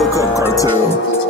cook up cartel.